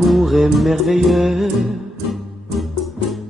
L'amour est merveilleux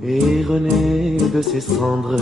et renaît de ses cendres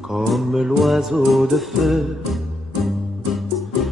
comme l'oiseau de feu.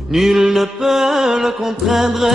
Nul ne peut le contraindre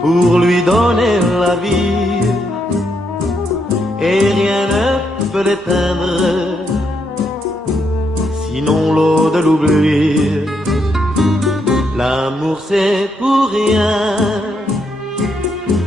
pour lui donner la vie et rien ne peut l'éteindre sinon l'eau de l'oubli. L'amour c'est pour rien,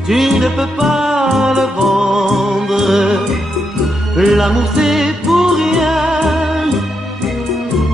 tu ne peux pas le vendre. L'amour c'est pour rien,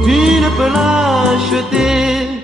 tu ne peux l'acheter.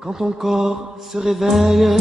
Quand ton corps se réveille,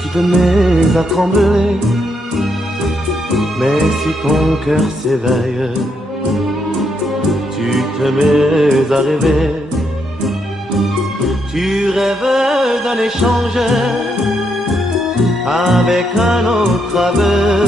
tu te mets à trembler. Mais si ton cœur s'éveille, tu te mets à rêver. Tu rêves d'un échange avec un autre aveu,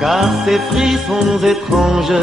car ces frissons étranges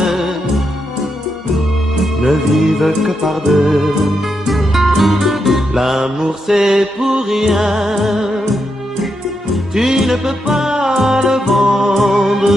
ne vivent que par deux. L'amour c'est pour rien, tu ne peux pas le vendre.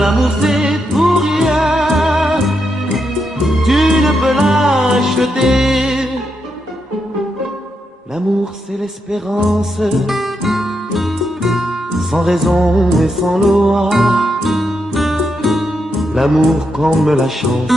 L'amour c'est pour rien, tu ne peux l'acheter. L'amour c'est l'espérance, sans raison et sans loi. L'amour comme la chance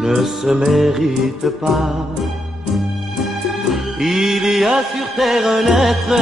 ne se mérite pas. Il y a sur terre un être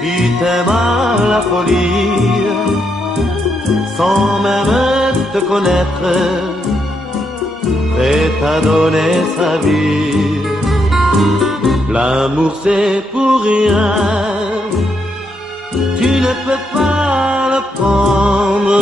qui t'aime à la folie, sans même te connaître, à donner sa vie. L'amour c'est pour rien, tu ne peux pas le prendre.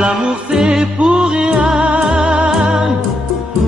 L'amour c'est pour rien,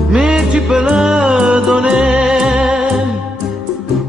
mais tu peux le donner.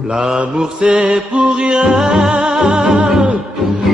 L'amour c'est pour rien,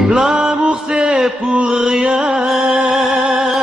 l'amour c'est pour rien.